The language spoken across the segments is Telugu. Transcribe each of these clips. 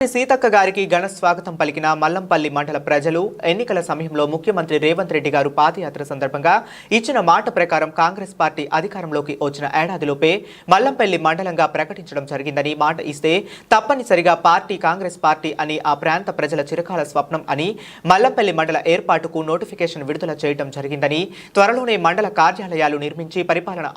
సీతక్క గారికి ఘన స్వాగతం పలికిన మల్లంపల్లి మండల ప్రజలు ఎన్నికల సమయంలో ముఖ్యమంత్రి రేవంత్ రెడ్డి గారు పాదయాత్ర సందర్భంగా ఇచ్చిన మాట ప్రకారం కాంగ్రెస్ పార్టీ అధికారంలోకి వచ్చిన ఏడాదిలోపే మల్లంపల్లి మండలంగా ప్రకటించడం జరిగిందని మాట ఇస్తే తప్పనిసరిగా పార్టీ కాంగ్రెస్ పార్టీ అని ఆ ప్రాంత ప్రజల చిరకాల స్వప్నం అని మల్లంపల్లి మండల ఏర్పాటుకు నోటిఫికేషన్ విడుదల చేయడం జరిగిందని త్వరలోనే మండల కార్యాలయాలు నిర్మించి పరిపాలన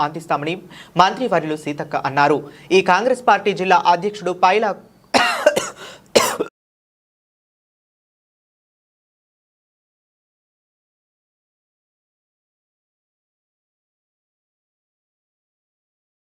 అందిస్తామని మంత్రి వర్యులు సీతక్క అన్నారు. ఈ కాంగ్రెస్ పార్టీ జిల్లా అధ్యక్షుడు పైలా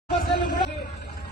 సమస్యలు కూడా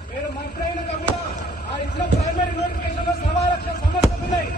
మీరు మంత్రి అయినాక కూడా ఆ ఇచ్చిన ప్రైమరీ నోటిఫికేషన్లో సవా లక్ష సమస్యలు ఉన్నాయి.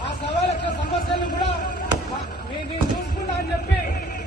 ఆ సవా లక్ష సమస్యలు కూడా మా- మీ- నేను చూసుకున్నా అని చెప్పి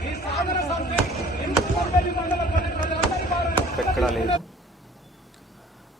ఈ సాధన సమితి ఎందుకు మండలి మండల ప్రజలందరి వారు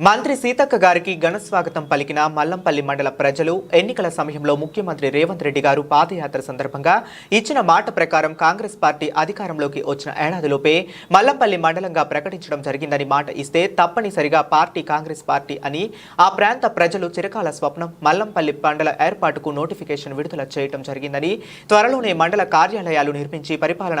మంత్రి సీతక్క గారికి ఘన స్వాగతం పలికిన మల్లంపల్లి మండల ప్రజలు ఎన్నికల సమయంలో ముఖ్యమంత్రి రేవంత్ రెడ్డి గారు పాదయాత్ర సందర్భంగా ఇచ్చిన మాట ప్రకారం కాంగ్రెస్ పార్టీ అధికారంలోకి వచ్చిన ఏడాదిలోపే మల్లంపల్లి మండలంగా ప్రకటించడం జరిగిందని మాట ఇస్తే తప్పనిసరిగా పార్టీ కాంగ్రెస్ పార్టీ అని ఆ ప్రాంత ప్రజలు చిరకాల స్వప్నం మల్లంపల్లి మండల ఏర్పాటుకు నోటిఫికేషన్ విడుదల చేయడం జరిగిందని త్వరలోనే మండల కార్యాలయాలు నిర్మించి పరిపాలన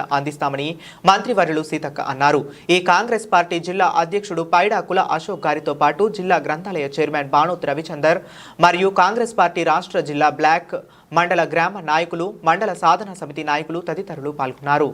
అందిస్తామని మంత్రివర్యులు సీతక్క అన్నారు. ఈ కాంగ్రెస్ పార్టీ జిల్లా అధ్యక్షుడు పైడా కుల అశోక్ గారితో పాటు జిల్లా గ్రంథాలయ చైర్మన్ భానుత్ రవిచందర్ మరియు కాంగ్రెస్ పార్టీ రాష్ట్ర జిల్లా బ్లాక్ మండల గ్రామ నాయకులు మండల సాధన సమితి నాయకులు తదితరులు పాల్గొన్నారు.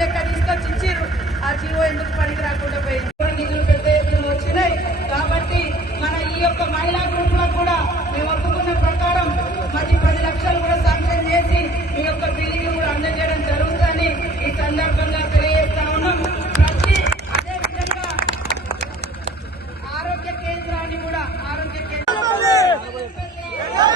లెక్క తీసుకొచ్చి ఇచ్చిర్రు ఆ జీవో ఎందుకు పనికి రాకుండా పోయింది? నిధులు పెద్ద ఎత్తున వచ్చినాయి. కాబట్టి మన ఈ యొక్క మహిళా గ్రూప్లో కూడా మేము ఒప్పుకున్న ప్రకారం మరి పది లక్షలు కూడా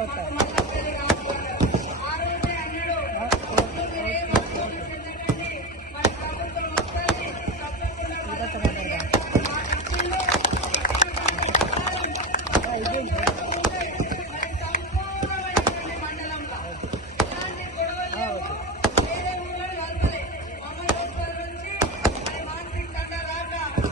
పాదయాత్ర చేస్తుంటే